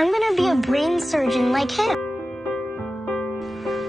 I'm gonna be a brain surgeon like him.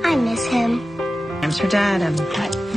I miss him. I'm her dad. Um,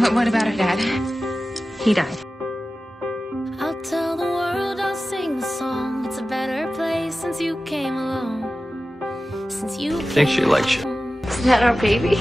What, what about her dad? he died. I'll tell the world, I'll sing the song. It's a better place since you came along. Since you I think she likes you. along. Is that our baby?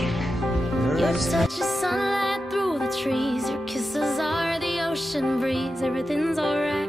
Your touch is sunlight through the trees. Your kisses are the ocean breeze. Everything's alright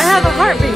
I have a heartbeat.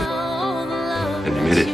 Admit it.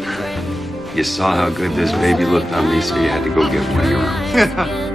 You saw how good this baby looked on me, so you had to go get one of your own.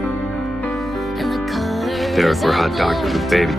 Derek, we're hot doctors with baby.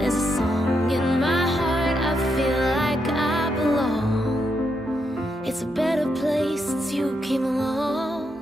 There's a song in my heart, I feel like I belong. It's a better place since you came along.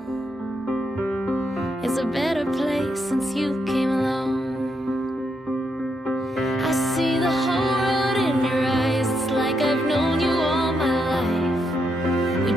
It's a better place since you came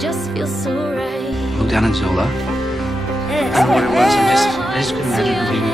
just feel so right. Look down in Zola. I don't know what it was. I just, I just couldn't imagine being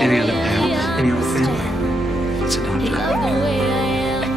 any other parent, any other family. Sit down, John.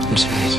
I'm serious.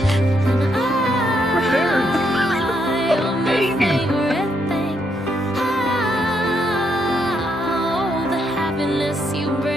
And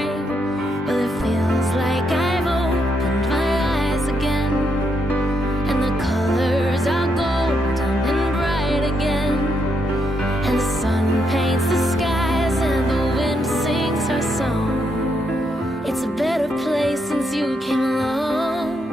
It's a better place since you came along.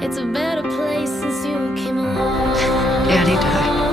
It's a better place since you came along. Daddy died.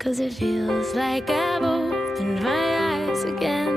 Cause it feels like I've opened my eyes again.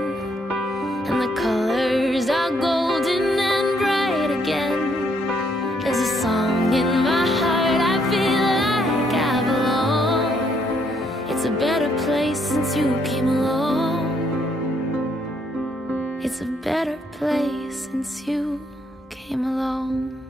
And the colors are golden and bright again. There's a song in my heart, I feel like I belong. It's a better place since you came along. It's a better place since you came along.